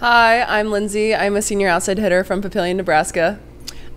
Hi, I'm Lindsay. I'm a senior outside hitter from Papillion, Nebraska.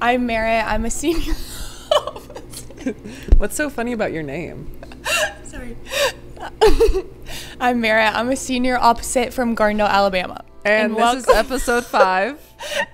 I'm Merritt. I'm a senior. What's so funny about your name? Sorry. I'm Merritt. I'm a senior opposite from Gardendale, Alabama. And, this is episode five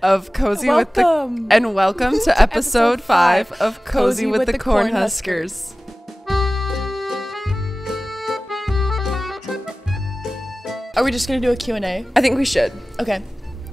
of Cozy with the Welcome. and welcome to episode episode five five, of Cozy, with, the, Cornhuskers. Are we just gonna do a Q&A? I think we should. Okay.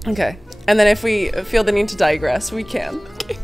Okay. And then if we feel the need to digress, we can. Okay.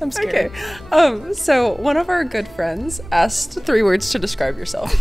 I'm scared. Okay. Um, so one of our good friends asked three words to describe yourself.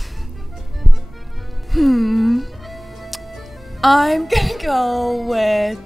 Hmm. I'm gonna go with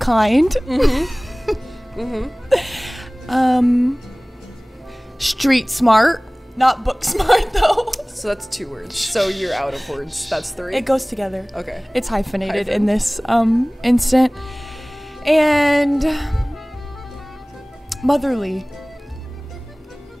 kind. Mm-hmm. Um, street smart, not book smart though. So that's two words. So you're out of words. That's three. It goes together. okay. It's hyphenated Hyphen. in this um instant. And motherly.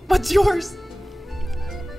What's yours?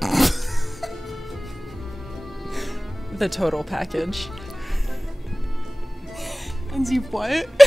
The total package. Lindsay, what?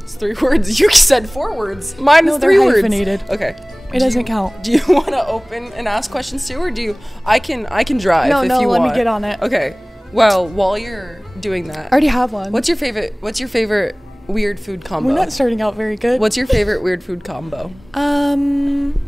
It's three words. You said four words. Mine No, is three words. hyphenated. Okay. It doesn't count. Do you want to open and ask questions too, or do you? I can. I can drive. No, if no, you let me want. get on it. Okay. Well, while you're doing that, I already have one. what's your favorite? What's your favorite weird food combo? We're not starting out very good. What's your favorite weird food combo? Um,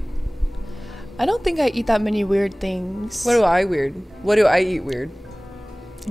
I don't think I eat that many weird things. What do I weird? What do I eat weird?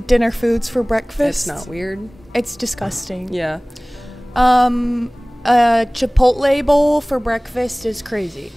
Dinner foods for breakfast. It's not weird. It's disgusting. Yeah. Um, a Chipotle bowl for breakfast is crazy.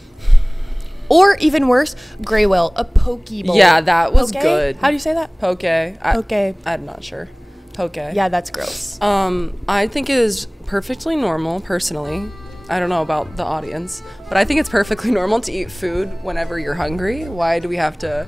Or even worse, Grey Whale, a poke bowl. Yeah, that was Poke? good. How do you say that? Poke. I, Poke. I'm not sure. Poke. Yeah, that's gross. Um, I think it is perfectly normal, personally. I don't know about the audience, but I think it's perfectly normal to eat food whenever you're hungry. Why do we have to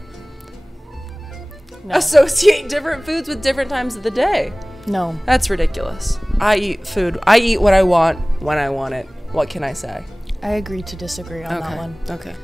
No. associate different foods with different times of the day? No. That's ridiculous. I eat food. I eat what I want when I want it. What can I say? I agree to disagree on that one. Okay.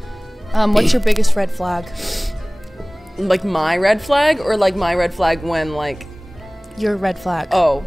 Um, what's your biggest red flag? Like my red flag, or like my red flag when like Your red flag. oh,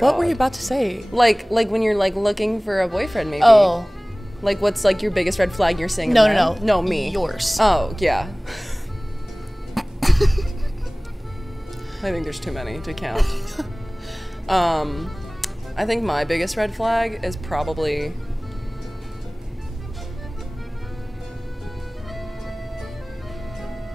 what were you about to say? like like when you're like looking for a boyfriend maybe. Oh, Like what's like your biggest red flag you're seeing? in no, no, no. No, me. Yours. Oh, yeah. I think there's too many to count. um, I think my biggest red flag is probably.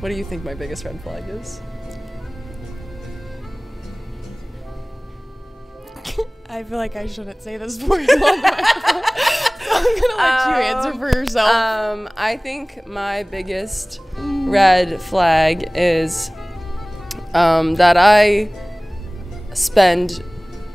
What do you think my biggest red flag is? I feel like I shouldn't say this for you I'm gonna let you answer for yourself. Um, I think my biggest red flag is um, that I spend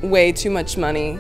way too much money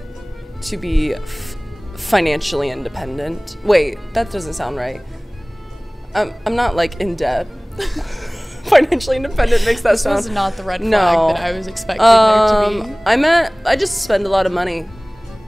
to be f- financially independent. Wait, that doesn't sound right. I'm, I'm not like in debt. financially independent makes that this sound. was not the red flag No. that I was expecting there to Um, be. I meant I just spend a lot of money.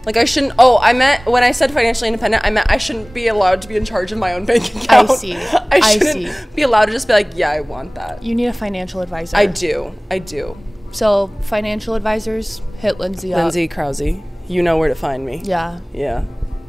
Like I shouldn't. Oh, I meant when I said financially independent, I meant I shouldn't be allowed to be in charge of my own bank account. I see. I I shouldn't see. be allowed to just be like, yeah, I want that. You need a financial advisor. I do. I do. So financial advisors hit Lindsay up. Lindsay Krause, you know where to find me. Yeah. Yeah.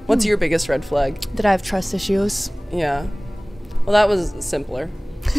What's hmm. your biggest red flag? Did I have trust issues? Yeah. Well, that was simpler.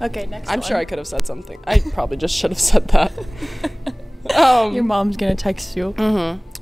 Okay, next. I'm sure I could have said something. I probably just should have said that. um, Your mom's gonna text you.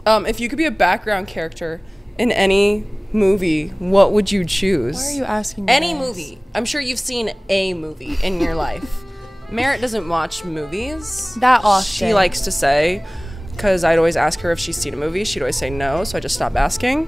um, if you could be a background character in any movie, what would you choose? Why are you asking Any this? movie. I'm sure you've seen a movie in your life. Merritt doesn't watch movies That often. She likes to say, because I'd always ask her if she's seen a movie. She'd always say no, so I just stopped asking.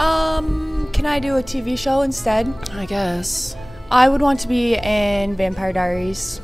Um, can I do a TV show instead? I guess. I would want to be in Vampire Diaries.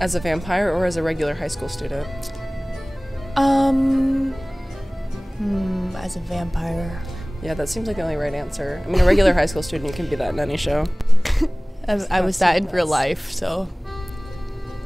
As a vampire or as a regular high school student? Um, hmm, as a vampire. Yeah, that seems like the only right answer. I mean, a regular high school student, you can be that in any show. I, I was that in real life, so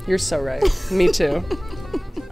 You're so right. Me too.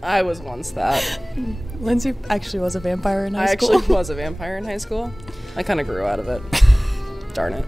I was once that. Lindsay actually was a vampire in high I school. I actually was a vampire in high school. I kind of grew out of it. Darn it.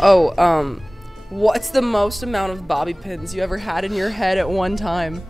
Oh, um, What's the most amount of bobby pins you ever had in your head at one time?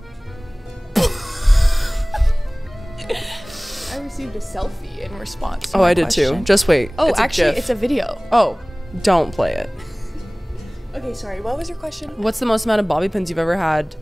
I received a selfie in response. Oh, I did too. Just wait. Oh, It's actually, it's a video. Oh, don't play it. Okay, sorry. What was your question? What's the most amount of bobby pins you've ever had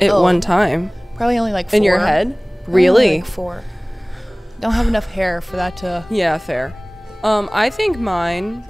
at Oh. one time Probably only like four. in your head? Really? Like four. Don't have enough hair for that to. Yeah, fair. Um, I think mine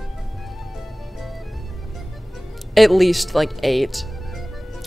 at least like eight.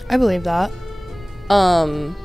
I believe that. Um,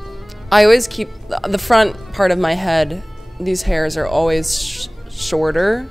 I always keep the front part of my head. These hairs are always sh- shorter,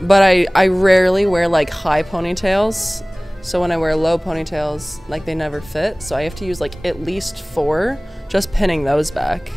but I I rarely wear like high ponytails. So when I wear low ponytails, like they never fit. So I have to use like at least four, just pinning those back.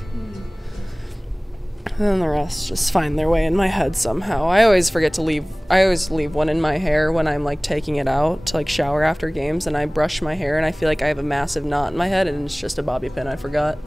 And then the rest just find their way in my head somehow. I always forget to leave. I always leave one in my hair when I'm like taking it out to like shower after games, and I brush my hair, and I feel like I have a massive knot in my head, and it's just a bobby pin. I forgot.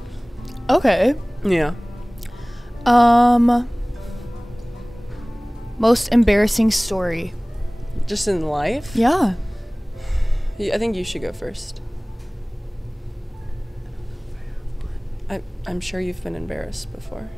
Okay. Yeah. Um. Most embarrassing story. Just in life. Yeah. I think you should go first. I I'm sure you've been embarrassed before.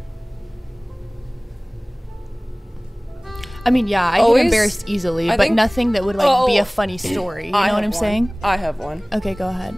I mean, yeah, I Always- get embarrassed easily, I but think- nothing that would like be Oh. a funny story. You I know what have I'm one. saying? I have one. Okay, go ahead.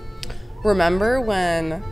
Remember when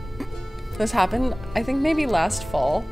this happened? I think maybe last fall.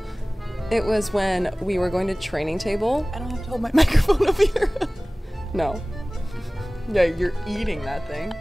It was when we were going to training table. I don't have to hold my microphone up here. No. Yeah, you're eating that thing.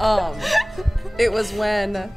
Um, it was when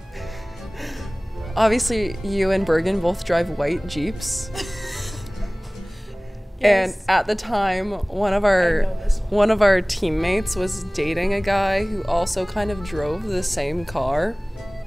obviously you and Bergen both drive white Jeeps. And at the time, one of our know one of our teammates was dating a guy who also kind of drove the same car.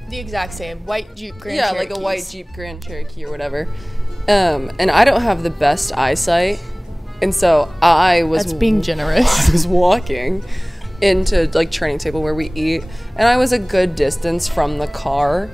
the exact same white Jeep Grand yeah, like a white Jeep Grand Cherokee or whatever. Um, and I don't have the best eyesight, and so I was That's being generous. I was walking into like training table where we eat, and I was a good distance from the car.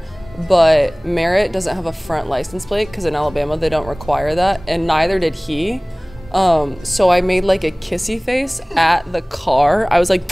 But Merritt doesn't have a front license plate because in Alabama they don't require that, and neither did he. Um, so I made like a kissy face at the car. I was like,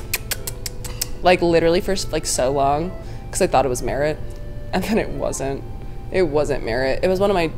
like literally for like so long because I thought it was Merritt, and then it wasn't. It wasn't Merritt. It was one of my.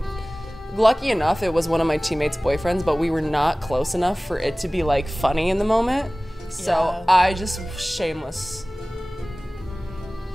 Lucky enough, it was one of my teammates' boyfriends, but we were not close enough for it to be like funny in the moment. So Yeah. I just shameless,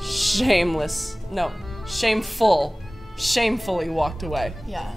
shameless, no, shameful, shamefully walked away. yeah.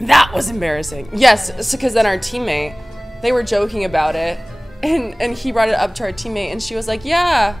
That was embarrassing. Yes, because then our teammate, they were joking about it, and and he brought it up to our teammate, and she was like, "Yeah,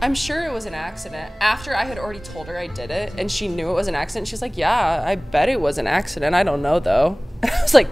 I'm sure it was an accident." After I had already told her I did it, and she knew it was an accident, she's like, "Yeah, I bet it was an accident. I don't know though." And I was like,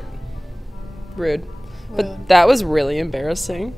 rude, but that was really embarrassing.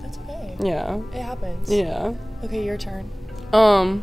That's okay. Yeah, It happens. yeah. Okay, your turn. Um.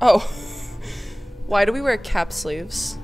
Oh. Why do we wear cap sleeves?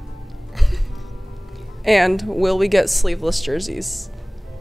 and will we get sleeveless jerseys?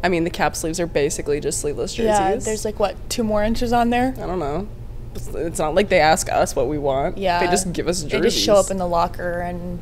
I mean, the cap sleeves are basically just sleeveless jerseys. Yeah, there's like what two more inches on there. I don't know. It's, not like they ask us what we want. Yeah, They just give us jerseys. They just show up in the locker and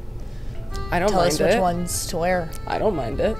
I don't tell mind us which it. ones to wear. I don't mind it.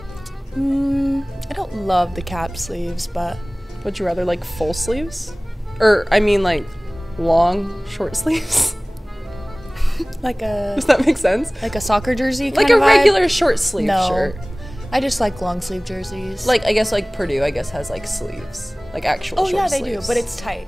Mm, I don't love the cap sleeves, but Would you rather like full sleeves? Or, I mean, like long, short sleeves? like a Does that make sense? like a soccer jersey, Like a of vibe. regular short sleeve No. shirt. I just like long sleeve jerseys. Like I guess like Purdue, I guess has like sleeves, like actual. oh yeah, they sleeves. do, but it's tight.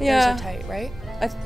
yeah, Those are tight, right? I, th-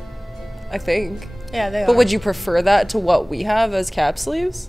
I think. Yeah, they are. But would you prefer that to what we have as cap sleeves?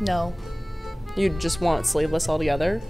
No. You'd just want sleeveless altogether.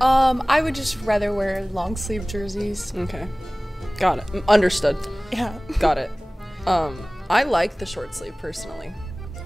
Um, I would just rather wear long sleeve jerseys. Okay, got it. Understood. Yeah. Got it. Um, I like the short sleeve personally,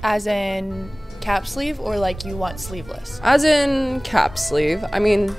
As in cap sleeve or like you want sleeveless? as in cap sleeve. I mean,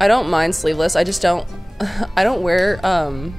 I don't mind sleeveless. I just don't. I don't wear um,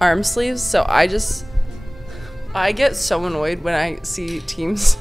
arm sleeves, so I just I get so annoyed when I see teams,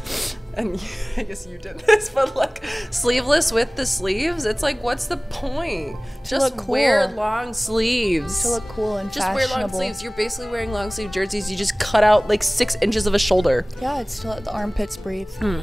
and I guess you did this, but like sleeveless with the sleeves. It's like, what's the point? Just look wear long sleeves. To look cool and just wear long sleeves. You're basically wearing long sleeve jerseys. You just cut out like six inches of a shoulder. Yeah, it's to let the armpits breathe. Hmm.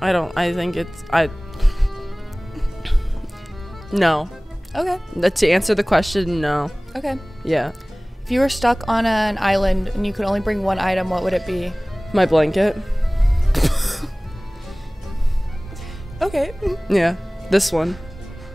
I don't. I think it's. I. No. Okay. That to answer the question, no. Okay. Yeah. If you were stuck on an island and you could only bring one item, what would it be? My blanket. Okay. Yeah. This one.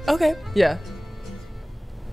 Okay. Yeah.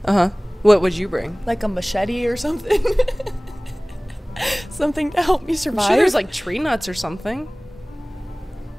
Uh huh. What would you bring? Like a machete or something. something to help me I'm survive. sure there's like tree nuts or something.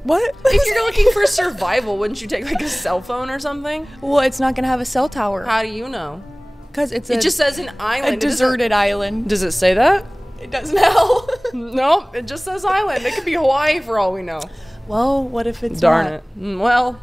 what? If you're looking for survival, wouldn't you take like a cell phone or something? well, it's not gonna have a cell tower How do you know? because it's It a, just says an a island. It doesn't- deserted island. Does it say that? It does now. No, it just says island. It could be Hawaii for all we know. Well, what if it's Darn not? it. Mm, Well,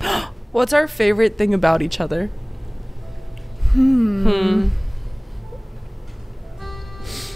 what's our favorite thing about each other? Hmm.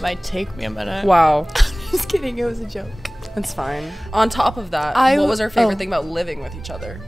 Might take me a minute. Wow. Just kidding. It was a joke. That's fine. On top of that, I what w- was our favorite oh. thing about living with each other?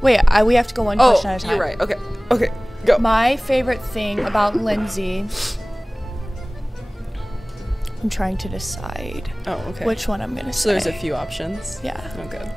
Wait, I, we have to go one Oh, question at a time. you're right. Okay. Okay. Go. My favorite thing about Lindsay. I'm trying to decide oh, okay. which one I'm gonna so say. there's a few options. Yeah. Oh, good.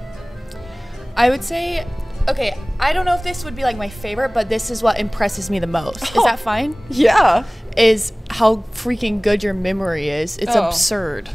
I would say, okay, I don't know if this would be like my favorite, but this is what impresses me the most. Is Oh. that fine? Yeah. Is how freaking good your memory is. It's Oh. absurd.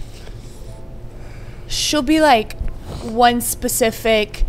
She'll be like one specific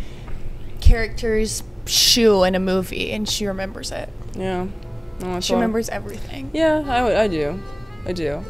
character's shoe in a movie and she remembers it. Yeah. Oh, She remembers everything. Yeah, I, I do. I do.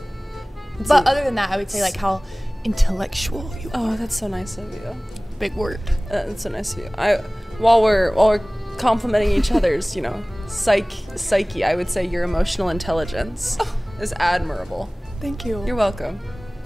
But other than that, I would say like how intellectual you are. oh, that's so nice of you. Big word. Uh, That's so nice of you. I while we're while we're complimenting each other's, you know, psych psyche, I would say your emotional intelligence is admirable. Thank you. You're welcome.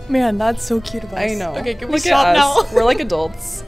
Man, that's so cute of us. I know. Okay, can we Look stop now? We're like adults.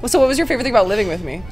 Well, so what was your favorite thing about living with me?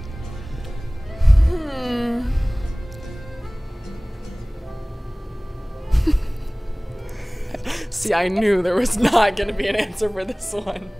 See, I knew there was not going to be an answer for this one.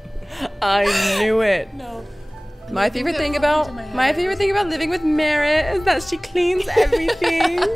I knew it. No. My favorite thing about my my favorite thing about living with Merritt is that she cleans everything.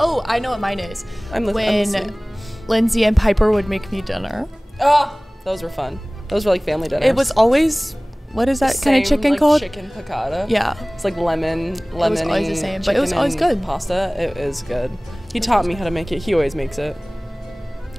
Oh, I know what mine is. I'm lis- I'm when listening. Lindsay and Piper would make me dinner. oh, those were fun. Those were like family dinners. It was always what is that kind of chicken like, called? Chicken piccata. Yeah. It's like lemon, lemon. was always the same, but it was always good. Pasta. It is good. He taught me how to make it. He always makes it.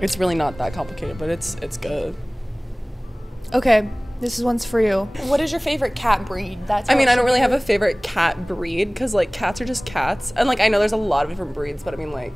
It's really not that complicated, but it's it's good. Okay, this is one's for you. What is your favorite cat breed? That's I mean, I don't really have a favorite cat breed because like cats are just cats, and like I know there's a lot of different breeds, but I mean like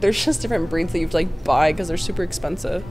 there's just different breeds that you have to like buy because they're super expensive.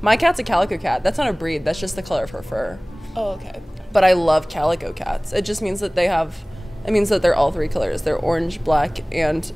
My cat's a calico cat. That's not a breed. That's just the color of her fur. Oh, okay. But I love calico cats. It just means that they have. It means that they're all three colors. They're orange, black, and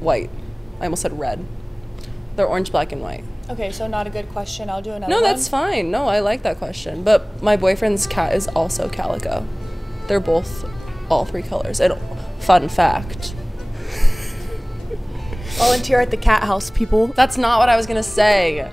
white. I almost said red. They're orange, black, and white. Okay, so not a good question. I'll do another No, one. that's fine. No, I like that question. But my boyfriend's cat is also calico. They're both all three colors. And fun fact. Volunteer at the cat house, people. That's not what I was gonna say.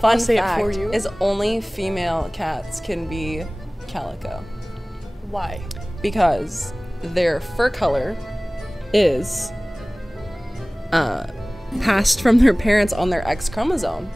Fun I'll fact for you. is only female cats can be calico Why? because their fur color is uh, passed from their parents on their X chromosome.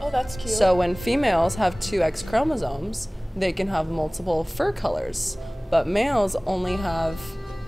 Oh, that's cute. So when females have two X chromosomes, they can have multiple fur colors. But males only have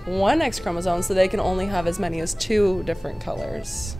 one X chromosome, so they can only have as many as two different colors.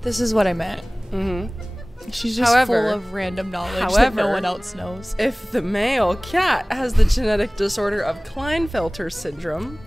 this is what I meant. Mm-hmm. She's just However- full of random knowledge that no one else knows. If the male cat has the genetic disorder of Klinefelter syndrome,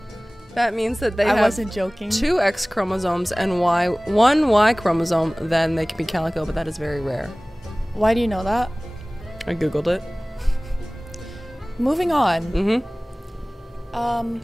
that means that they I have wasn't joking. two X chromosomes and Y one Y chromosome, then they can be calico, but that is very rare. Why do you know that? I googled it. Moving on. Mm-hmm. Um,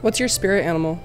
What's your spirit animal?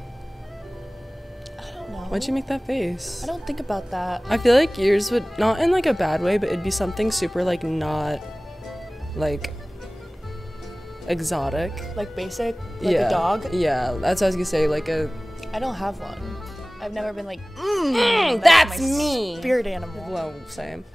I don't know. Why'd you make that face? I don't think about that. I feel like yours would not in like a bad way, but it'd be something super like not like exotic. Like basic, like yeah. a dog. Yeah, that's what I was gonna say. Like a I don't have one. I've never been like, Mm, mm, that's my me." Spirit animal. well, same.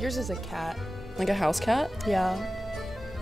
Yours is a cat. Like a house cat. Yeah,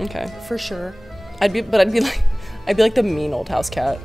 Okay. for sure. I'd be, but I'd be like, I'd be like the mean old house cat.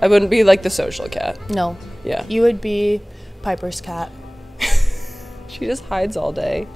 I wouldn't be like the social cat. No, Yeah. you would be Piper's cat. She just hides all day.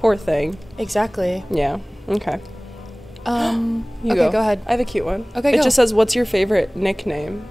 Poor thing. Exactly. Yeah. Okay. Um, You okay, go. ahead. I have a cute one. Okay, It go. just says, "What's your favorite nickname?"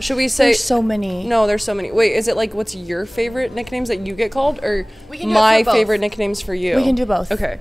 Should we say? There's so many. no, there's so many. Wait, is it like what's your favorite nicknames that you get called, or We can do my favorite nicknames for you? We can do both. Okay.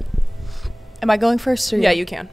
Am I going first or Yeah, you can.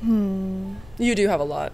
Hmm. You do have a lot.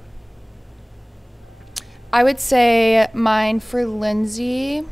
I would say mine for Lindsay.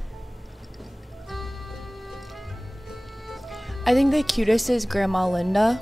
I think the cutest is Grandma Linda,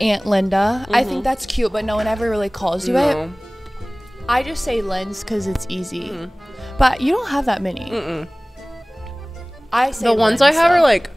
Aunt Linda. I think that's cute, but no one ever really calls you it. Mm-hmm. I just say Lens because it's easy. Mm. But you don't have that many. Mm-mm. I say The ones I have though. are like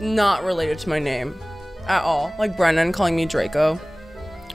not related to my name at all. Like Brennan calling me Draco,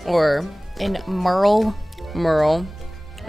or in Merle. Merle,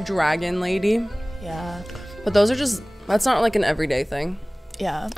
Dragon Lady. Yeah, But those are just that's not like an everyday thing. yeah.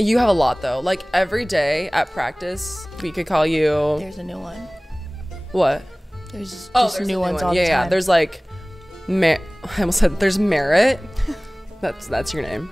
You have a lot though. Like every day at practice, we could call you There's a new one. what? There's just Oh, there's a new ones one. all yeah, the time. yeah. There's like, Mer- I almost said there's Merritt. that's that's your name.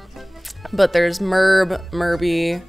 But there's Merb, Merby,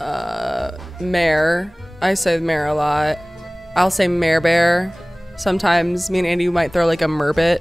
uh, Mare. I say Mare a lot. I'll say Mare Bear. Sometimes me and Andy might throw like a Merbit.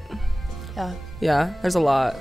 yeah. Yeah, there's a lot.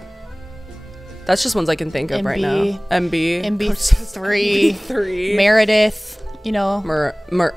That's just ones I can think of right now. MB. MB. MB three, three. Meredith. You know, Mer, Mer,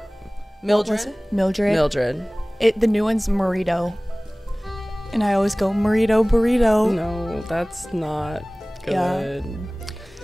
Mildred. Mildred. Mildred. It the new one's Burrito. And I always go Burrito, burrito. No, that's not Yeah. good.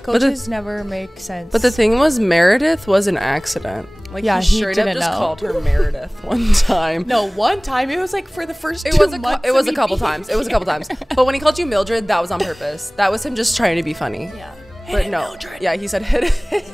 Coaches never make sense. But the thing was, Meredith was an accident. Like, Yeah, he he straight up just know. called her Meredith one time. no, one time it was like for the first. It two was a months it was a couple times. It was a couple times. But when he called you Mildred, that was on purpose. That was him just trying to be funny. Yeah. But no, Mildred. yeah, he said hit it.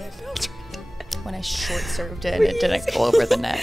When I short served it and it didn't go over the net.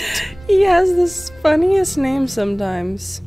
he has this funniest name sometimes.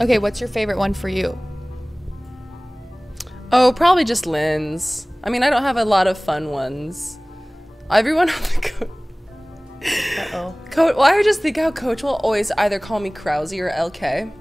Okay, what's your favorite one for you? Oh, probably just Lynn's. I mean, I don't have a lot of fun ones. Everyone on the coach. Uh oh. Coach, well, I just think how coach will always either call me Krause or LK.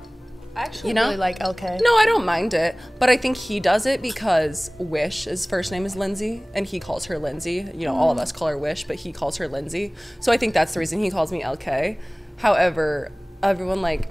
I actually You know? really like LK. No, I don't mind it, but I think he does it because Wish, his first name is Lindsay, and he calls her Lindsay. You know, all of us call her Wish, but he calls her Lindsay. So I think that's the reason he calls me LK. However, everyone like,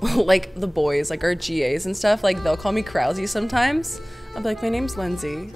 like the boys, like our GAs and stuff, like they'll call me Krause sometimes. I'm like, my name's Lindsay.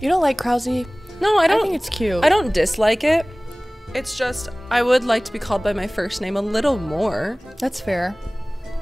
You don't like Krause? No, I I don't. think it's cute. I don't dislike it. It's just I would like to be called by my first name a little more. That's fair.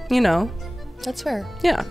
You know. That's fair. Yeah.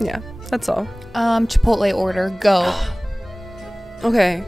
Yeah. That's all. Um, Chipotle order. Go. Okay.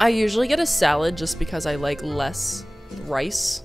I usually get a salad just because I like less rice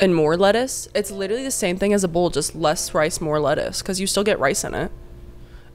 and more lettuce. It's literally the same thing as a bowl, just less rice, more lettuce, because you still get rice in it.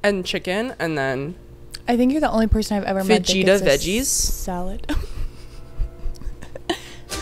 And chicken, and then I think you're the only person I've ever met fajita veggies. salad.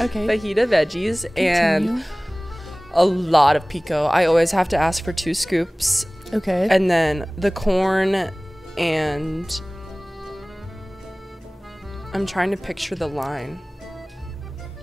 okay. fajita veggies and a lot of pico. I always have to ask for two scoops. okay. And then the corn and I'm trying to picture the line.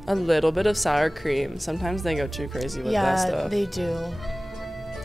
A little bit of sour cream. Sometimes they go too crazy with that stuff. yeah, stuff. they do.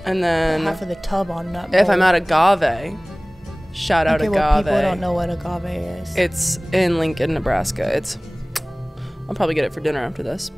And then Half of the tub on if I'm bowl. at agave, shout out okay, agave. well, people don't know what agave is. It's in Lincoln, Nebraska. It's I'll probably get it for dinner after this.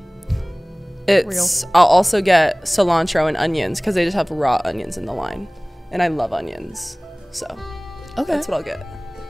It's I'll also get cilantro and onions because they just have raw onions in the line. And I love onions. So okay. that's what I'll get.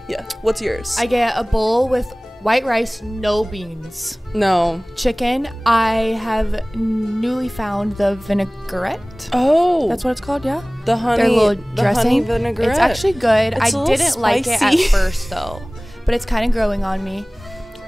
Yeah. What's yours? I get a bowl with white rice, no beans. no. Chicken. I have newly found the vinaigrette. Oh That's what it's called, yeah. the honey Their little the dressing. honey vinaigrette. It's actually good. It's I didn't like it at first though, but it's kind of growing on me.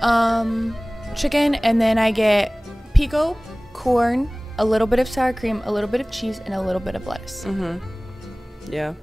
Um, chicken, and then I get pico, corn, a little bit of sour cream, a little bit of cheese, and a little bit of lettuce Mm-hmm. Yeah.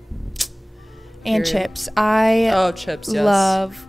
and Period. chips. I Oh, chips. Yes. love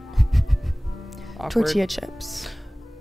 Awkward. tortilla chips.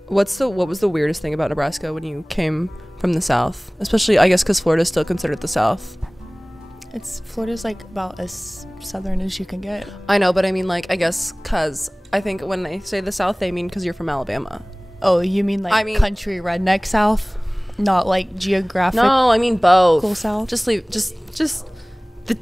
What's the what was the weirdest thing about Nebraska when you came from the South? Especially, I guess, because Florida's still considered the South. It's Florida's like about as southern as you can get. I know, but I mean, like, I guess, cause I think when they say the South, they mean because you're from Alabama. Oh, you mean like I mean- country redneck South, not like geographic. No, I mean both. Full South? Just leave. Just, just the.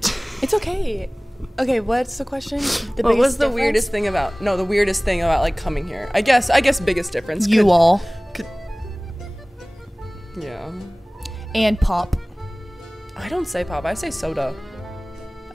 It's okay. Okay, what's the question? The what was the difference? weirdest thing about? No, the weirdest thing about like coming here. I guess. I guess biggest difference. You could- all Yeah. and pop. I don't say pop. I say soda.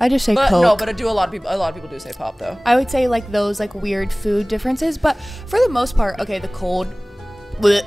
I just say But Coke. no, but I do a lot of people. A lot of people do say pop though. I would say like those like weird food differences, but for the most part, okay, the cold. bleh.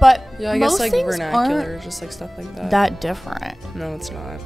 But Yeah, I guess like vernacular, just like stuff like that. that different. No, it's not.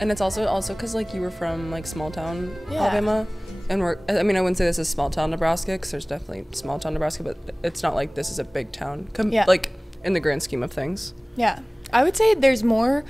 And it's also also because like you were from like small town Yeah. Alabama, and we're. I mean, I wouldn't say this is small town Nebraska because there's definitely small town Nebraska, but it's not like this is a big town. Com- Yeah. Like in the grand scheme of things. Yeah, I would say there's more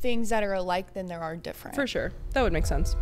things that are alike than there are different. For sure, that would make sense.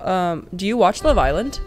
Um, do you watch Love Island?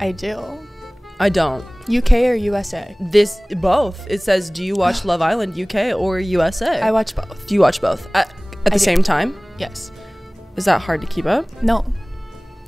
I do. I don't. UK or USA? This both. It says, do you watch Love Island UK or USA? I watch both. do you watch both at, at the do. same time? Yes. Is that hard to keep up? No,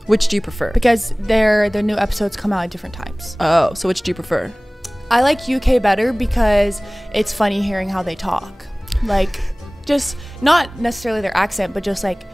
Which do you prefer? because their their new episodes come out at different times. Oh, so which do you prefer? I like UK better because it's funny hearing how they talk. Like, just not necessarily their accent, but just like,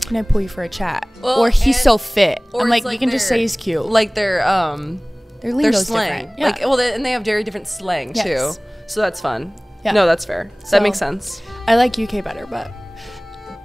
can I pull you for a chat? Well, or he's so fit. or I'm like, like you can just say he's cute. Like their um their their lingo's slang. different. Yeah. Like well, they, and they have very different slang Yes. too. So that's fun. Yeah. No, that's fair. So- that makes sense. I like UK better, but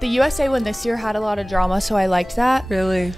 the USA one this year had a lot of drama, so I liked that. Really,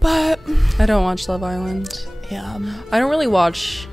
But I don't watch Love Island. yeah, I don't really watch.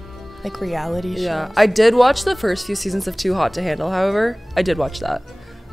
like reality shows. Yeah. I did watch the first few seasons of Too Hot to Handle. However, I did watch that.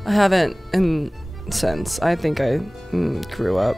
I haven't in since. I think I mm, grew up.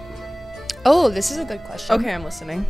oh, this is a good question. Okay, I'm listening.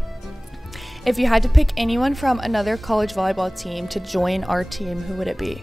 If you had to pick anyone from another college volleyball team to join our team, who would it be?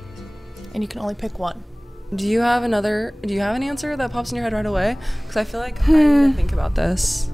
And you can only pick one. Do you have another? Do you have an answer that pops in your head right away? Because I feel like I need to hmm. think about this.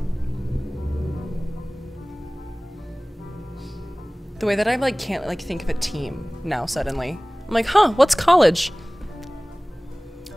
The way that I like can't like think of a team now suddenly. I'm like, huh? What's college?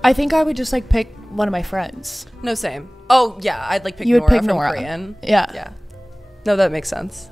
I think I would just like pick one of my friends. No, same. Oh yeah, I'd like pick You would Nora pick from Nora. Creighton. Yeah. Yeah. No, that makes sense.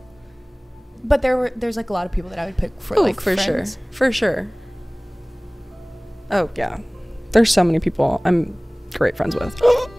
But there were there's like a lot of people that I would pick for Oh, like for friends. sure, for sure. Oh yeah, there's so many people I'm great friends with.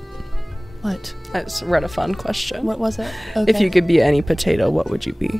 What? I just read a fun question. What was it? If you could be any potato, what would you be?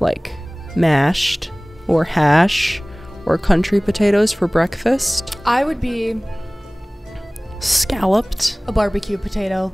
Like mashed or hash or country potatoes for breakfast? I would be Scalloped? a barbecue potato.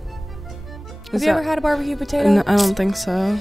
Have you that- ever had a barbecue potato? No, I don't think so.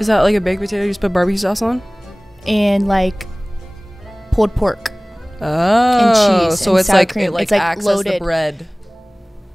Is that like a baked potato you just put barbecue sauce on? And like pulled pork. Oh, cheese so and it's like cream. it like It's, like, acts as the loaded. bread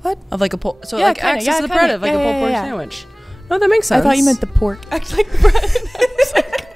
What? of like a pull. So Yeah, it like kinda, acts yeah, as the kinda. bread of like Yeah, a pulled pork sandwich. No, that makes sense. I thought you meant the pork. Act like the bread.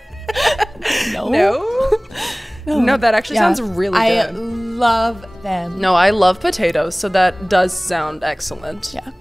no. no. No, that actually sounds really I good. love them. No, I love potatoes, so that does sound excellent. Yeah.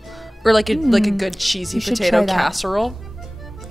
Or like a like a mm. good cheesy You potato casserole.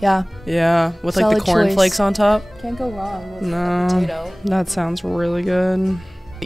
Yeah. Yeah, with like the Solid cornflakes choice. on top. Can't go wrong with No. potato. That sounds really good.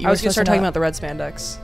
I was gonna start talking about the red spandex.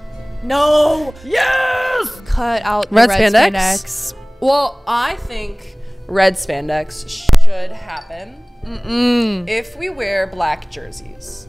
No. Yes. Cut out the Red red, spandex? spandex. Well, I think red spandex should happen Mm. if we wear black jerseys.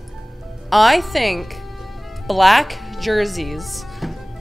I think black jerseys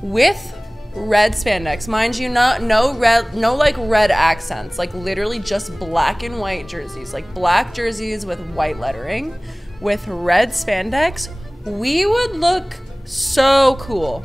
with red spandex, mind you, not no red, no like red accents, like literally just black and white jerseys, like black jerseys with white lettering, with red spandex. We would look so cool.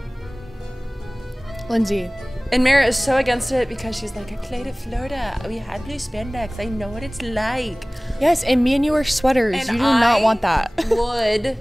Lindsay, And Mara is so against it because she's like, I played at Florida. We had blue spandex. I know what it's like. yes, and me and you are sweaters. And you do I not want that. would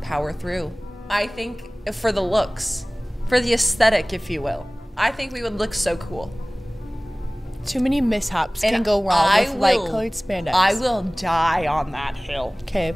power through. I think for the looks, for the aesthetic, if you will. I think we would look so cool. Too many mishaps And can go wrong I with light colored spandex. I will die on that hill. Okay.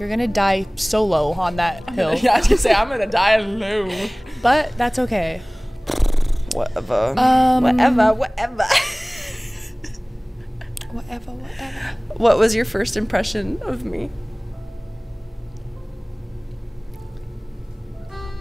You're gonna die solo on that hill. yeah, I was gonna say I'm gonna die alone. But that's okay. Whatever. Um, whatever. Whatever. Whatever, whatever. what was your first impression of me?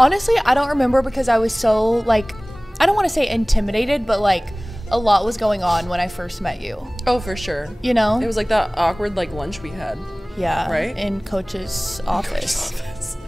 Honestly, I don't remember because I was so like I don't want to say intimidated, but like a lot was going on when I first met you. Oh, for sure. You know? It was like that awkward like lunch we had. yeah. right? In coach's office. Coach's office.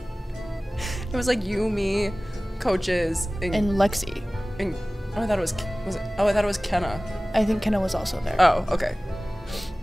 It was like you, me, coaches, and, And Lexi. and Oh, I thought it was. Was it? Oh, I thought it was Kenna. I think Kenna was also there. Oh, okay.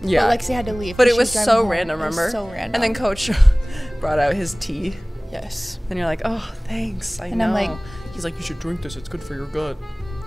Yeah. But Lexi had to leave. But it was so home. random, It was remember? so random. And then Coach brought out his tea, yes. and you're like, "Oh, thanks." I And know. I'm like- he's like, "You should drink this. It's good for your gut."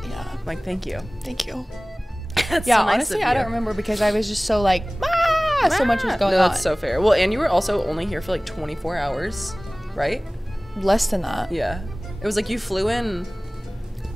Yeah. I'm like, "Thank you." Thank you. That's yeah, so nice honestly, of I don't remember because I was just so like, ah, so much was Ah. going no, on. That's so fair. Well, and you were also only here for like 24 hours, right? Less than that. Yeah. It was like you flew in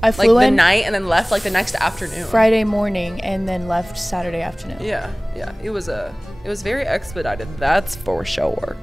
I like flew the night and then left like the next afternoon. Friday morning and then left Saturday afternoon. Yeah, yeah. It was a it was very expedited. That's for sure.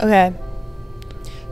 Okay.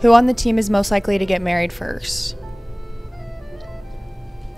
Who on the team is most likely to get married first?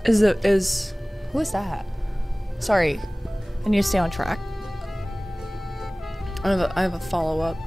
Is it is Who is that? Sorry. I need to stay on track. I have a, I have a follow up.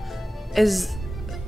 Is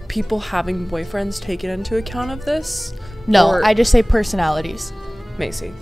people having boyfriends taken into account of this? No, Or- I just say personalities. Macy.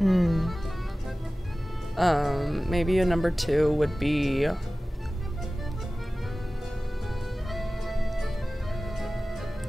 Mm. Um, maybe a number two would be.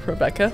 Rebecca.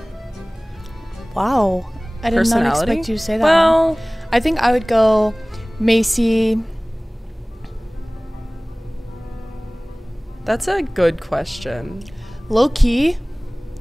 Wow. I did not expect you to say that. Well, I think I would go Macy. that's a good question. Low key,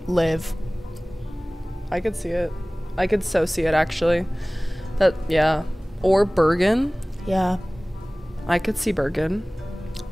live. I could see it. I could so see it actually. That yeah. Or Bergen. Yeah, I could see Bergen.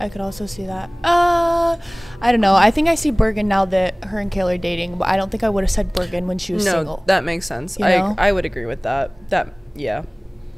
I could also see that. Uh, I don't know. I think I see Bergen now that her and Kayla are dating, but I don't think I would have said Bergen when she was no, single. that makes sense. You I know? I would agree with that. That yeah.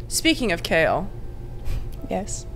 Speaking of Kale, yes.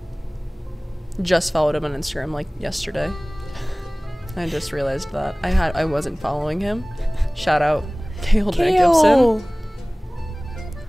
just followed him on Instagram like yesterday. I just realized that I had I wasn't following him. Shout out Kale Jacobson.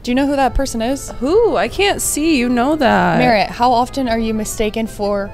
Do you know who that person is? Who? I can't see. You know that. Merritt, how often are you mistaken for?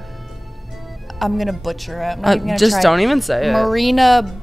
I'm gonna butcher it. I'm not Uh, even gonna just try. don't even say it. Marina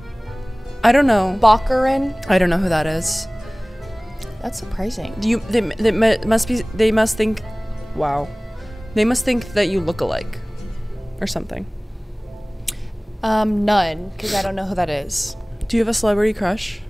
I don't know. Bakarin. I don't know who that is. That's surprising. Do you? They, they must be. They must think. Wow. They must think that you look alike, or something. Um, none, because I don't know who that is. Do you have a celebrity crush?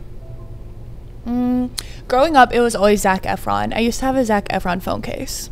Mm, growing up, it was always Zac Efron. I used to have a Zac Efron phone case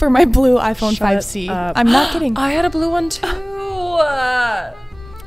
for my blue iPhone Shut 5C. up. I'm not kidding. I had a blue one too. Uh,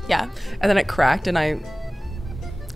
yeah. and then it cracked, and I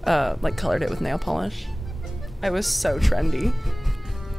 uh, like colored it with nail polish. I was so trendy.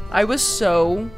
I was so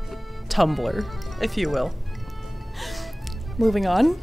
Tumblr, if you will. Moving on.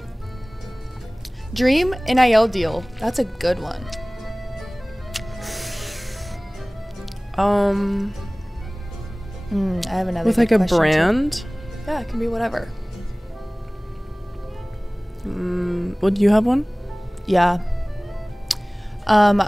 Dream NIL deal. That's a good one. Um, Mm, I have another. with like a brand. too. Yeah, it can be whatever. Mm, would you have one? Yeah. Um,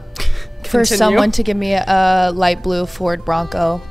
for Continue. someone to give me a, light blue Ford Bronco.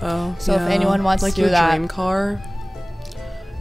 Oh, So if anyone wants to like do your that- dream car.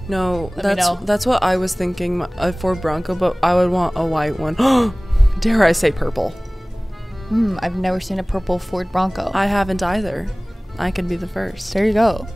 No, Let that's that's what I was thinking. A Ford Bronco, but I would want a white one. Dare I say purple? Mm, I've never seen a purple Ford Bronco. I haven't either. I could be the first. there you go.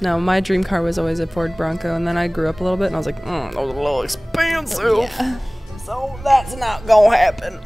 No, my dream car was always a Ford Bronco, and then I grew up a little bit, and I was like, mm, that was a little expensive, Yeah. so that's not gonna happen.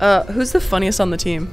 Uh, who's the funniest on the team?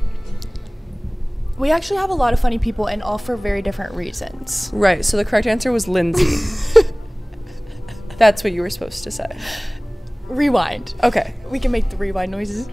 We actually have a lot of funny people and all for very different reasons. Right. So the correct answer was Lindsay. that's what you were supposed to say. Rewind. Okay. We can make the rewind noises.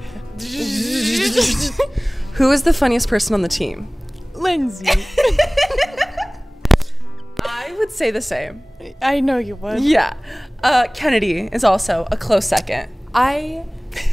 Who is the funniest person on the team? Lindsay. I say the same. I know you would. Yeah. Uh, Kennedy is also a close second. I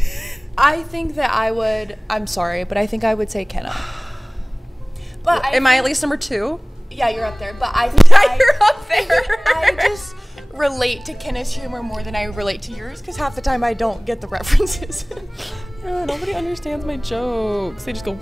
I think that I would I'm sorry, but I think I would say Kenna. But Am I at least number two? Yeah, you're up there. But I think Yeah, I, you're up there. I just relate to Kenna's humor more than I relate to yours because half the time I don't get the references. Yeah, nobody understands my jokes. They just go.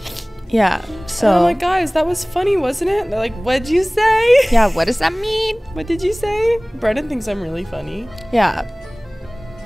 Yeah. So I'm like, guys, that was funny, wasn't it? And they're like, what'd you say? yeah, what does that mean? What did you say? Brendan thinks I'm really funny. Yeah.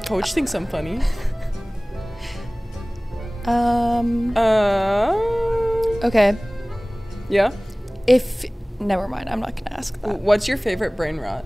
Coach thinks I'm funny. Um. Uh. Okay. Yeah. If never mind, I'm not gonna ask that. What's your favorite brain rot?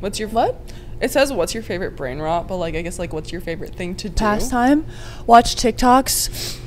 What's your What? It says what's your favorite brain rot, but like I guess like what's your favorite thing to do? Pastime. Watch TikToks,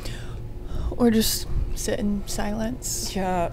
or just sit in silence. Yeah.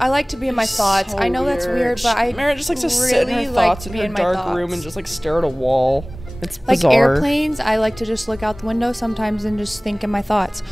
I like to be in my thoughts. So I know that's weird, but I Mara just likes to really sit in her like thoughts to in be her in my dark room and just like stare at a wall. It's bizarre. like airplanes. I like to just look out the window sometimes and just think in my thoughts,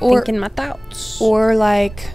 or Thinking my thoughts. or like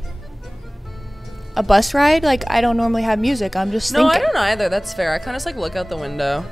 a bus ride. Like I don't normally have music. I'm just no, I don't either. That's fair. I kind of just like look out the window.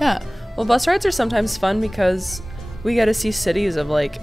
Yeah. Well, bus rides are sometimes fun because we get to see cities of like,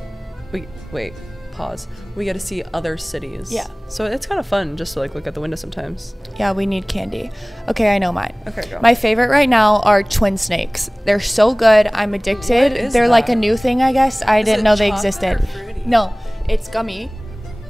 we wait, pause. We get to see other cities. Yeah. So it's kind of fun just to like look out the window sometimes. Yeah, we need candy. Okay, I know mine. Okay, go. My favorite right now are twin snakes. They're so good. I'm addicted. They're like a new thing, I guess. I Is didn't know they existed. No, it's gummy.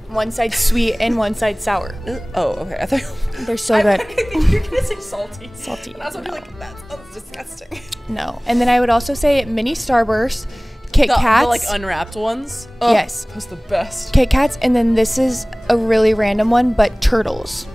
One side sweet and one side sour. Uh, Oh, okay. I thought They're so good. I think you're gonna say salty. Salty. And I was be like, that sounds disgusting. No. And then I would also say mini Starburst, Kit The, Kats. the like unwrapped ones. Ugh, Yes. Those the best. Kit Kats, and then this is a really random one, but turtles.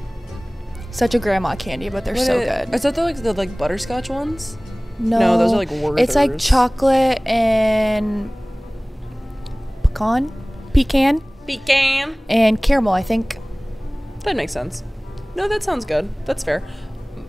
Such a grandma candy, but they're What so i- good. Is that the like the like butterscotch ones? No, No, those are, like, It's like chocolate and pecan, pecan, Pecan. and caramel. I think. That makes sense. No, that sounds good. That's fair.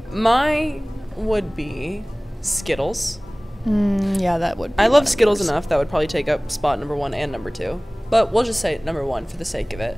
My would be Skittles. Mm, yeah, that would. Be I love Skittles yours. enough that would probably take up spot number one and number two. But we'll just say number one for the sake of it.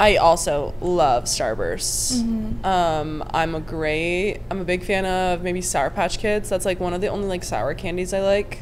I also love Starbursts. Mm-hmm. Um, I'm a great. I'm a big fan of maybe Sour Patch Kids. That's like one of the only like sour candies I like.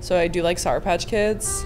So I do like Sour Patch Kids.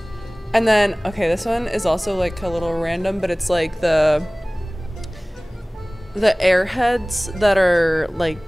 And then okay, this one is also like a little random, but it's like the the airheads that are like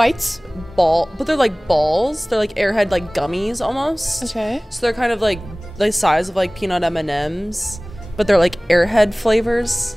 Bites. ball, but they're like balls. They're like airhead like gummies almost. Okay. So they're kind of like the size of like peanut M and M's, but they're like airhead flavors.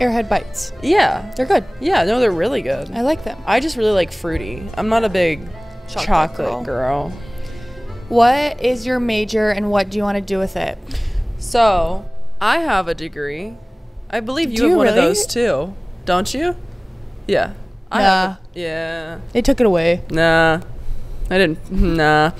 Airhead bites. Yeah, They're good. yeah, no, they're really good. I like them. I just really like fruity. I'm not a big Chocolate chocolate, girl. girl. What is your major and what do you want to do with it? So I have a degree. I believe you Do have you one of those too, don't you? Yeah. I yeah. They took it away. Nah. I didn't. Nah.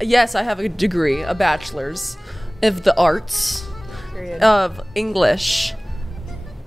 yes, I have a degree, a bachelor's of the arts Period. of English.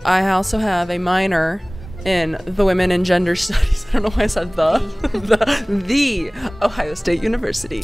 I also have a minor in the women and gender studies. I don't know why I said the. the, the Ohio State University.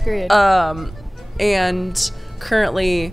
Period. Um, and currently,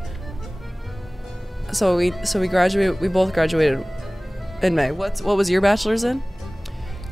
so we so we graduated. We both graduated in May. What's what was your bachelor's in?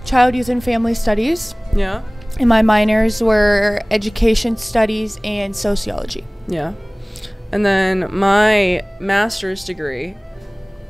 Child, youth, and family studies. Yeah. And my minors were education studies and sociology. Yeah. And then my master's degree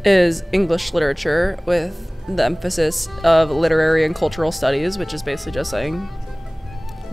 is English literature with the emphasis of literary and cultural studies, which is basically just saying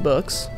books.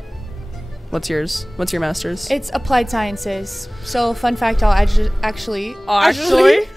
What's yours? What's your master's? It's applied sciences. So, fun fact, I'll actu- actually Actually?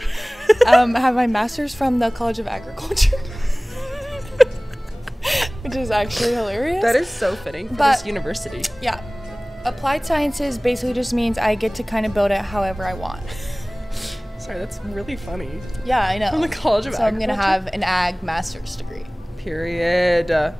um, have my master's from the College of Agriculture, which is actually hilarious. that is so fitting for But- this university. yeah. Applied sciences basically just means I get to kind of build it however I want. Sorry, that's really funny. Yeah, I know. From the College of so I'm gonna have an ag master's degree. Period.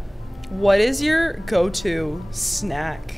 What is your go-to snack?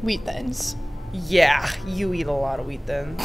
Wheat thins. Yeah, you eat a lot of wheat thins.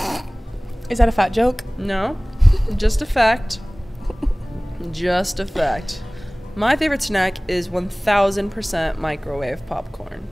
Is that a fat joke? No, just a fact. Just a fact. My favorite snack is 1000% microwave popcorn.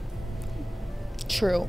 True.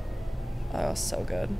Oh, so good.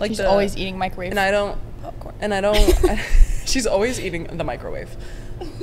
Like She's the- always eating microwave and I don't popcorn. and I don't she's always eating the microwave.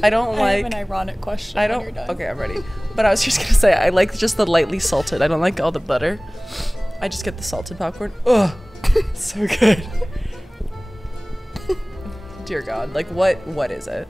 I don't I like have an ironic question. I don't. Okay, I'm ready. But I was just going to say I like just the lightly salted. I don't like all the butter. I just get the salted popcorn. Ugh. so good. Dear God, like what? What is it?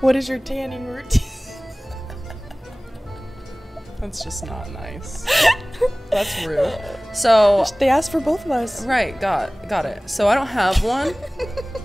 What is your tanning routine? That's just not nice. That's rude. So they asked for both of us. right, got got it. So I don't have one.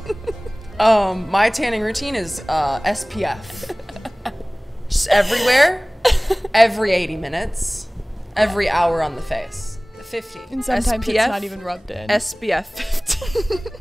um, my tanning routine is uh, SPF. Just everywhere, every 80 minutes, every hour on the face. 50. And sometimes it's not even rubbed in. SPF 50.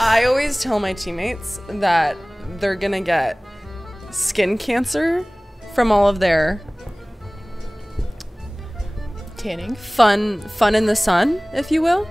I always tell my teammates that they're gonna get skin cancer from all of their tanning. fun fun in the sun, if you will.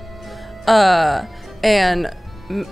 Uh, and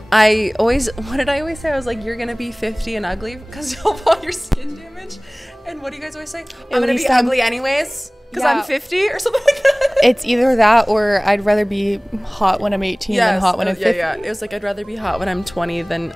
I always, what did I always say? I was like, you're gonna be 50 and ugly because of all your skin damage. And what do you guys always say? I'm gonna be I'm- ugly anyways because Yeah. I'm 50 or something like that. It's either that or I'd rather be hot when I'm 18 than hot when uh, I'm 50. yeah, 50. yeah. It was like I'd rather be hot when I'm 20 than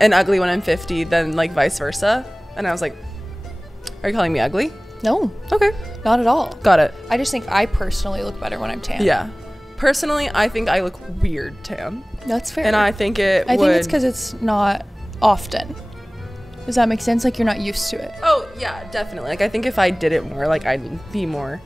and ugly when I'm 50 than like vice versa. And I was like, are you calling me ugly? No, Okay, not at all. got it. I just think I personally look better when I'm tan. Yeah. Personally, I think I look weird tan, That's fair. and I think it. I would, think it's because it's not often. Does that make sense? Like you're not used to it. Oh yeah, definitely. Like I think if I did it more, like I'd be more.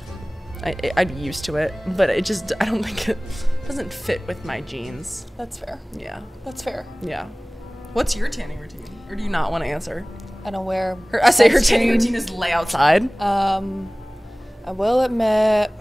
I, I'd be used to it, but it just I don't think it doesn't fit with my genes. That's fair. Yeah, That's fair. yeah. What's your tanning routine, or do you not want to answer? I don't wear. Her, I say her tanning routine is lay outside. Um, I will admit,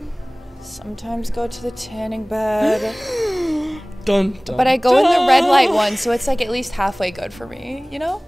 sometimes go to the tanning bed, Dun, dun, but I go in the red light one, so it's like at least halfway good for me. You know,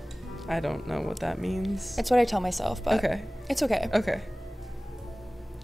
I don't know what that means. it's what I tell myself. But Okay. it's okay. Okay.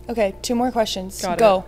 Okay, two more questions. Got go.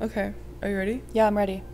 Okay. Are you ready? Yeah, I'm ready.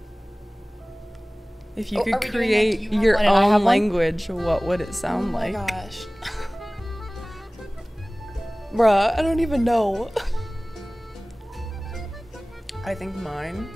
If you Oh, could doing, like, create you your one and I have own one? language, what would it sound oh my like? gosh. Bruh, I don't even know. I think mine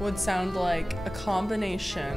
would sound like a combination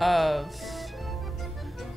of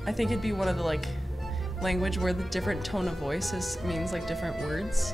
I think it'd be one of the like language where the different tone of voice is, means like different words.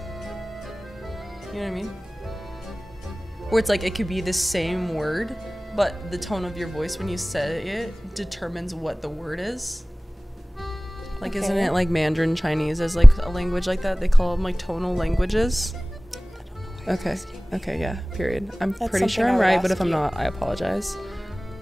You know what I mean? Where it's like it could be the same word, but the tone of your voice when you say it determines what the word is. Like, isn't it like Mandarin Chinese is like a language like that? They call them like tonal languages. Okay. Okay. Yeah. Period. I'm That's pretty sure I'm right, but if I'm not, I apologize.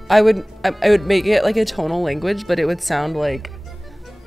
I would. I, I would make it like a tonal language, but it would sound like,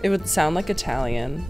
it would sound like Italian,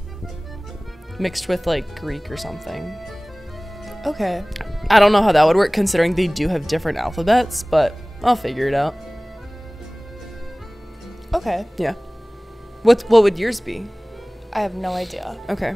mixed with like Greek or something. Okay. I don't know how that would work, considering they do have different alphabets, but I'll figure it out. Okay. Yeah. What What would yours be? I have no idea. Okay.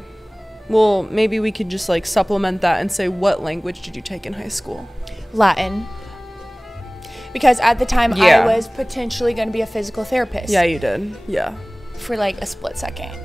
Well, maybe we could just like supplement that and say, what language did you take in high school? Latin. Because at the time Yeah. I was potentially going to be a physical therapist. Yeah, you did. Yeah. For like a split second.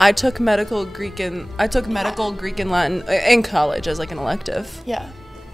I took medical Greek and I took medical Greek and Latin uh, in college as like an elective. Yeah.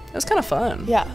It was kind of fun. Yeah.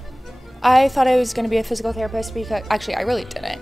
I thought I was going to be a physical therapist because actually I really didn't.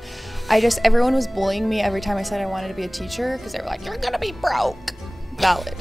I just everyone was bullying me every time I said I wanted to be a teacher because they were like you're going to be broke. Valid.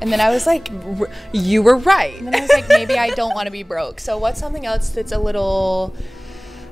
And then I was like You were right. and then I was like maybe I don't want to be broke. So what's something else that's a little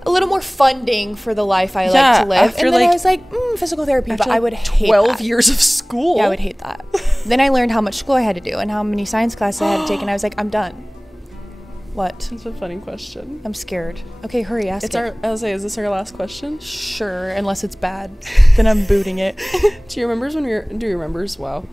a little more funding for the life I Yeah, like to live. And then I was like, mm, physical therapy, but I would hate twelve that. years of school. Yeah, I would hate that. then I learned how much school I had to do and how many science classes I had to take, and I was like, I'm done. What? That's a funny question. I'm scared. Okay, hurry, ask It's it. our. I was say, is this our last question? Sure, unless it's bad, then I'm booting it. Do you remember when we were? Do you remember? Wow.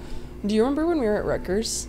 Do you remember when we were at Rutgers?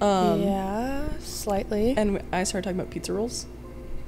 Um, yeah, slightly. And I started talking about pizza rolls,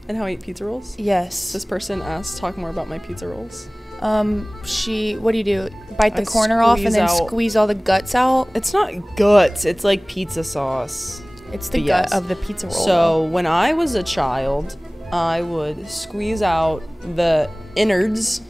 and how I eat pizza rolls. yes. This person asked, talk more about my pizza rolls. Um, she. What do you do? Bite the I corner off and then out- squeeze all the guts out. It's not guts. It's like pizza sauce. It's the But gut yes. of the pizza roll. So when I was a child, I would squeeze out the innards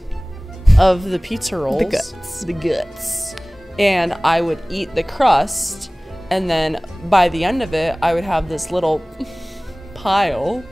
of the pizza rolls, The guts. the guts, and I would eat the crust. And then by the end of it, I would have this little pile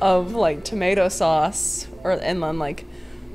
of like tomato sauce, or and then like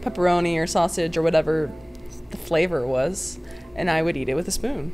pepperoni or sausage or whatever the flavor was, and I would eat it with a spoon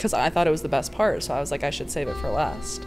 because I thought it was the best part. So I was like, I should save it for last.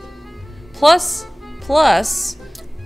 Plus, plus,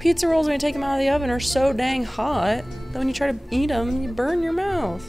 pizza rolls when you take them out of the oven are so dang hot that when you try to eat them, you burn your mouth.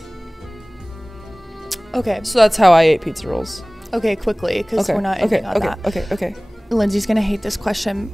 okay, So that's how I ate pizza rolls. okay, quickly because Okay, we're not okay, on okay, that. okay, okay. Lindsay's gonna hate this question,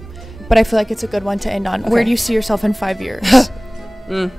but I feel like it's a good one to end on. Where do you see yourself in five years? Mm.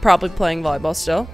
Probably playing volleyball still.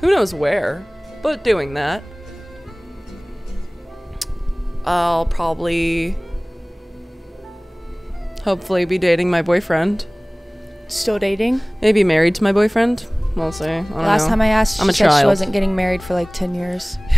Who knows where, but doing that. I'll probably, hopefully, be dating my boyfriend. Still dating? Maybe married to my boyfriend. We'll see. I don't Last know. time I asked, she I'm a said she wasn't getting married for like ten years.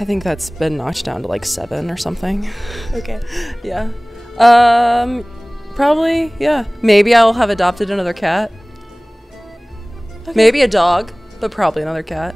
I think that's been knocked down to like seven or something. Okay. Yeah. Um, probably. Yeah. Maybe I'll have adopted another cat. Maybe a dog, but probably another cat.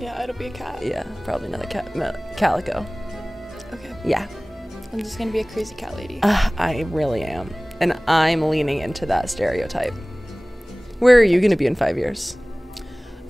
Yeah, it'll be a cat. Yeah, probably another cat. Calico. Yeah. I'm just gonna be a crazy cat lady. Uh, I really am. And I'm leaning into that stereotype. Where are you going to be in five years?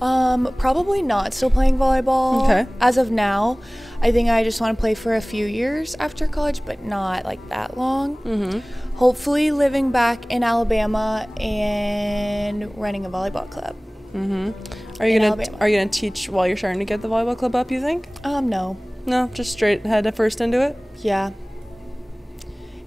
Um, probably not still playing volleyball. Okay. As of now, I think I just want to play for a few years after college, but not like that long. Mm-hmm. Hopefully, living back in Alabama and running a volleyball club. Mm-hmm. Are you gonna Alabama. Are you gonna teach while you're starting to get the volleyball club up? You think? Um, no. No, just straight head first into it. Yeah.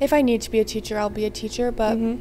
If I need to be a teacher, I'll be a teacher, but Mhm.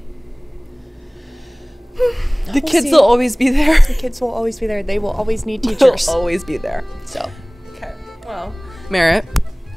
we'll The kids see. will always be there. the kids will always be there. They will always need They'll teachers. always be there. So, Okay. Well, Merritt,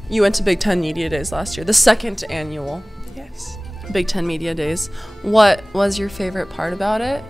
you went to Big Ten Media Days last year, the second annual yes. Big Ten Media Days. What was your favorite part about it,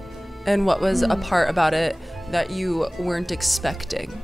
and what was a part about it that you weren't expecting?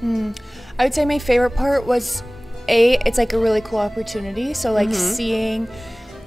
Hmm. I would say my favorite part was a it's like a really cool opportunity. So like mm-hmm. seeing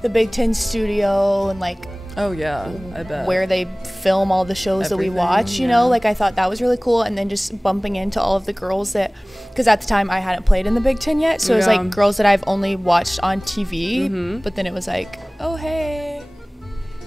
the Big Ten studio and like Oh yeah, I bet. where they film all the shows that we watch, you yeah. know, like I thought that was really cool. And then just bumping into all of the girls that, because at the time I hadn't played in the Big Ten yet, so it was like girls that I've only watched on TV. Mm-hmm. But then it was like, oh hey.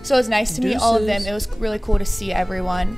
So it was nice to meet all of them. It was really cool to see everyone.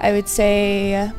I would say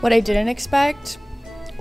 what I didn't expect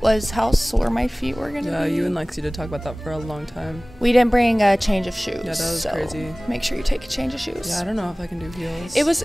was how sore my feet were gonna Yeah, be. Yeah, you and Lexi did talk about that for a long time. we didn't bring a change of shoes. Yeah, that was so crazy. Make sure you take a change of shoes. Yeah, I don't know if I can do heels. It was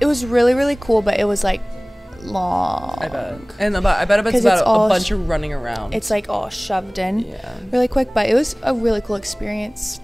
it was really really cool, but it was like long. I bet. And about, I bet it's about it's a, bunch of running around. It's like all shoved in yeah, really quick, but it was a really cool experience.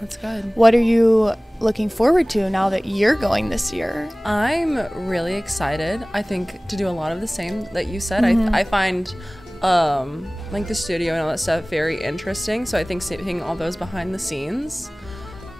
that's good. What are you looking forward to now that you're going this year? I'm really excited. I think to do a lot of the same that you said. I, I find um, like the studio and all that stuff very interesting. So I think seeing all those behind the scenes,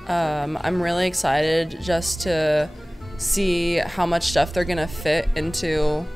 um, I'm really excited just to see how much stuff they're gonna fit into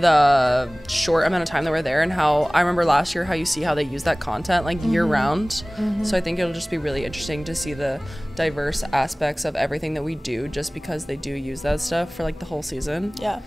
the short amount of time that we're there and how I remember last year how you see how they use that content like year round. So I think it'll just be really interesting to see the diverse aspects of everything that we do just because they do use that stuff for like the whole season. Yeah.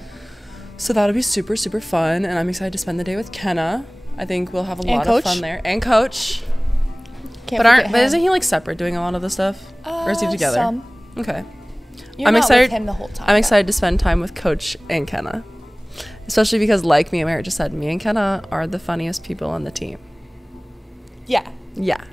So that'll be super super fun and I'm excited to spend the day with Kenna. I think we'll have a And lot Coach. of fun there. And coach. Can't but aren't but isn't he like separate doing a lot of the stuff? or is he Uh, together? some. Okay. You're I'm excited- with him the whole time. I'm though. excited to spend time with Coach and Kenna. Especially because, like me and Merritt just said, me and Kenna are the funniest people on the team. Yeah. Yeah.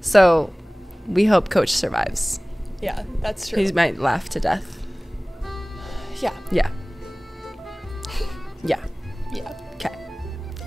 So we hope Coach survives. Yeah, that's true. He might laugh to death. yeah. Yeah. Yeah. Yeah. Okay.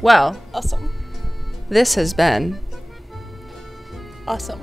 Well, Awesome. this has been. Awesome.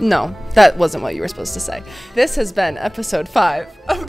No, that wasn't what you were supposed to say. This has been episode five of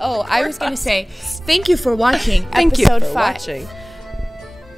Oh, I was gonna say thank you for watching Thank you episode for five, watching.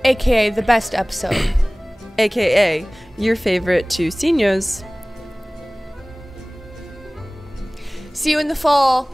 aka the best episode. AKA your favorite two seniors. See you in the fall.